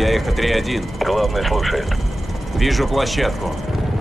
я эхо 3-1. Главный слушает. Вижу площадку.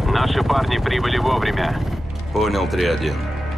Наши парни прибыли вовремя. Понял, 3-1.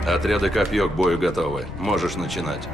Отряды Копье к бою готовы. Можешь начинать.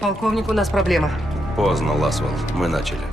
Полковник, у нас проблема. Поздно, Ласвелл. Мы начали.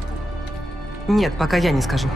Нет, пока я не скажу.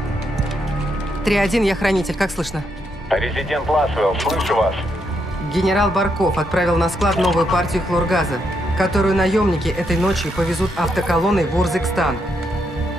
3-1, я хранитель, как слышно? Резидент Ласвелл, слышу вас. Генерал Барков отправил на склад новую партию хлоргаза, которую наемники этой ночью повезут автоколонной в Урзикстан.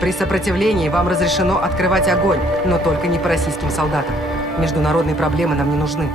При сопротивлении вам разрешено открывать огонь, но только не по российским солдатам. Международные проблемы нам не нужны.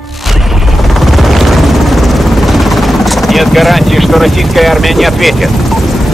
Нет гарантии, что российская армия не ответит.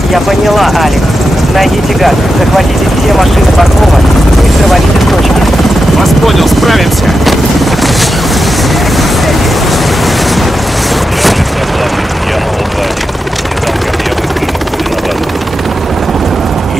Я поняла, Алекс. Найдите газ, захватите все машины Баркова и срывайте с точки. Вас понял, справимся.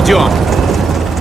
Идем.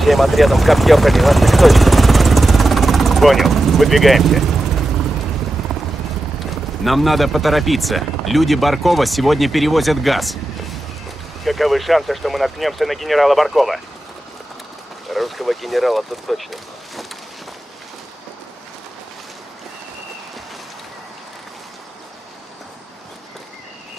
Всем отрядам копье пробиваться к точке. Понял. Выдвигаемся. Нам надо поторопиться. Люди Баркова сегодня перевозят газ. Каковы шансы, что мы наткнемся на генерала Баркова? Русского генерала тут точно.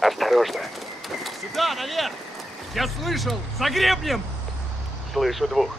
Осторожно. Сюда, наверх! Я слышал! За гребнем! Слышу двух.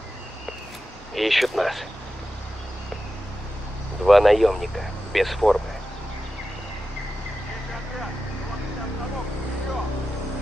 Ищут нас. Два наемника, без формы.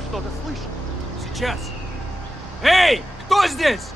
Что-то слышу. Сейчас. Эй, кто здесь?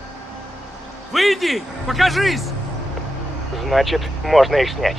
Выйди! Покажись! Значит, можно их снять.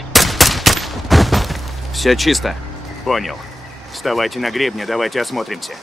Все чисто. Понял. Вставайте на гребне, давайте осмотримся.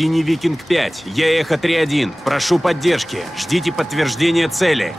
Синий Викинг 5, я эхо 3-1. Прошу поддержки. Ждите подтверждения цели.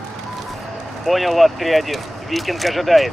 Понял вас, 3-1. Викинг ожидает.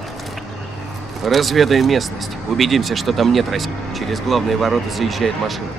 Разведаем местность. Убедимся, что там нет России. Через главные ворота заезжает машина.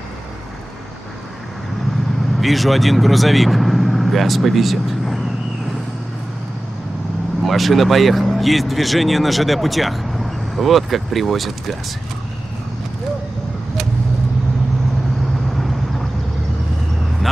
Вижу один грузовик. Газ повезет. Машина поехала. Есть движение на ЖД-путях. Вот как привозят газ.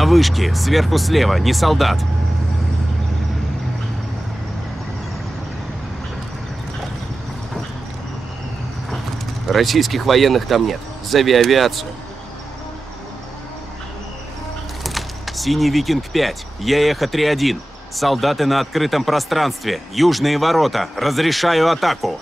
Вышке, сверху слева, не солдат. Российских военных там нет. Зови авиацию. Синий Викинг 5, я эхо 3-1. Солдаты на открытом пространстве. Южные ворота. Разрешаю атаку.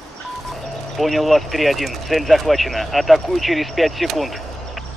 Понял вас, 3-1. Цель захвачена. Атакую через 5 секунд.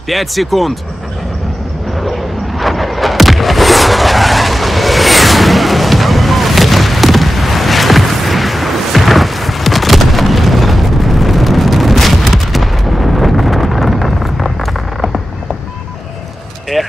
Пять секунд.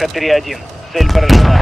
Эхо 3-1. Цель поражена.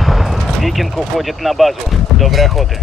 Викинг уходит на базу. Доброй охоты.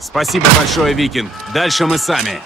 Спасибо большое, Викинг. Дальше мы сами.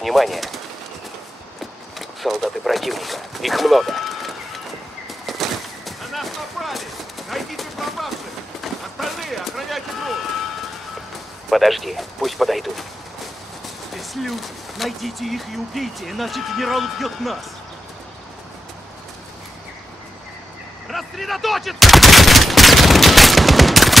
Внимание! Солдаты противника. Их много. Подожди, пусть подойдут. Здесь люди! Найдите их и убейте, иначе генерал убьет нас! Рассредоточиться!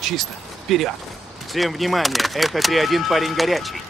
Чисто. Вперед. Всем внимание, Эхо 3-1 парень горячий.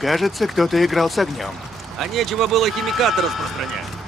Кажется, кто-то играл с огнем. А нечего было химикаты распространять.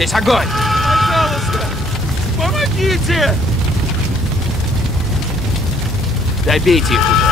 Здесь огонь! Пожалуйста! Помогите! Добейте их уже!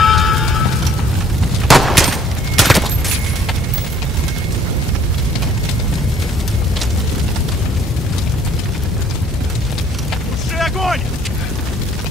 Уже огонь!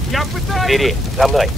Я пытаюсь... Двери, за мной.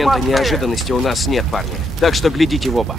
Элемента неожиданности у нас нет, парни. Так что глядите в оба.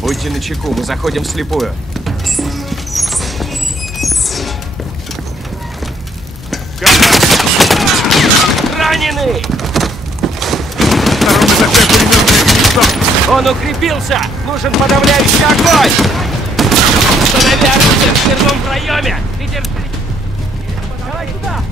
Будьте начеку, мы заходим вслепую. Он укрепился! Нужен подавляющий огонь! Установи оружие в дверном проеме! И держи... Давай сюда!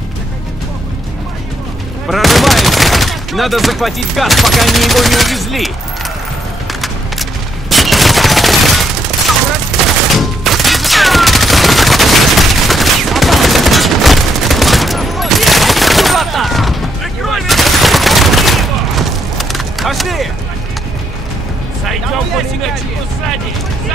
Прорываемся! Надо захватить газ, пока они его не увезли!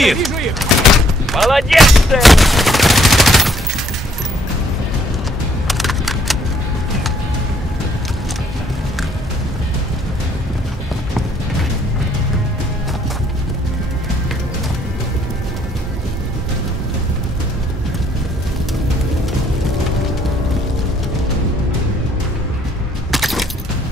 Пулеметчик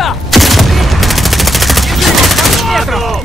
Давай туда!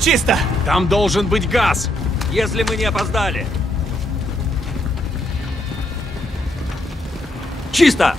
Чисто! Там должен быть газ! Если мы не опоздали. Чисто!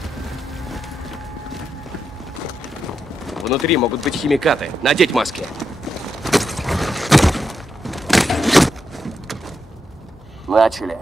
Внутри могут быть химикаты. Надеть маски. Начали.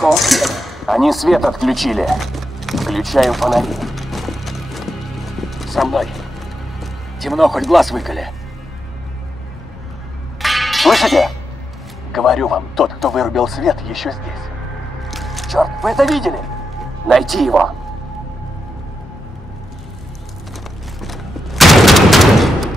Ко. Они свет отключили. Включаю фонари. Со мной. Темно, хоть глаз выколи. Слышите? Говорю вам, тот, кто вырубил свет, еще здесь. Черт, вы это видели? Найти его.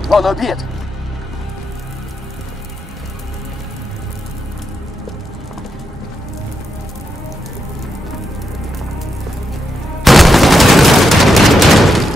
Он убит.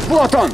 Вот он!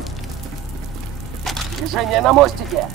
Движение на мостике!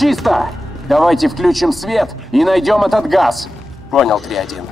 Чисто! Давайте включим свет и найдем этот газ. Понял, 3-1.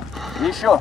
Еще.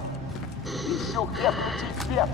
Ищу, где включить свет.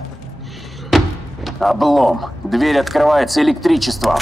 Облом. Дверь открывается электричеством.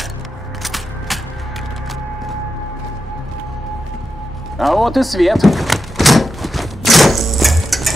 А вот и свет.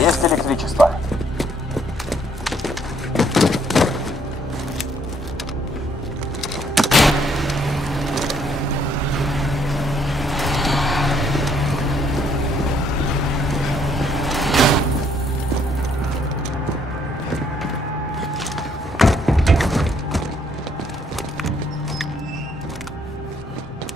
Есть электричество.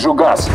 Вижу газ.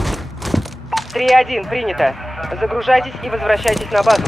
3-1, принято. Загружайтесь и возвращайтесь на базу.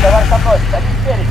Товар со мной, садись.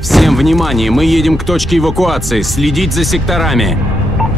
Всем внимание, мы едем к точке эвакуации, следить за секторами.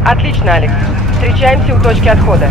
Отлично, Алекс. Встречаемся у точки отхода.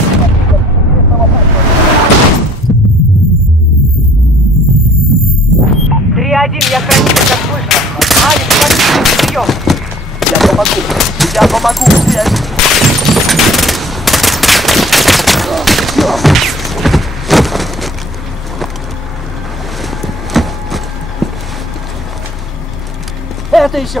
Это еще...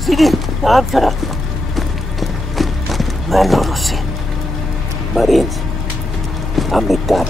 Sini, tahan sana. Mä en orusi. Marines. Amikan.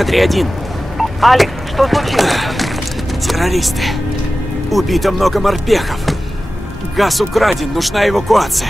Яеха 3-1. Алекс, что случилось? Террористы. Убито много морпехов. Газ украден, нужна эвакуация.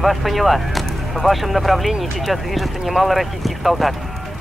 Вас поняла. В вашем направлении сейчас движется немало российских солдат.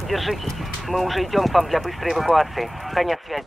Держитесь. Мы уже идем к вам для быстрой эвакуации. Конец связи.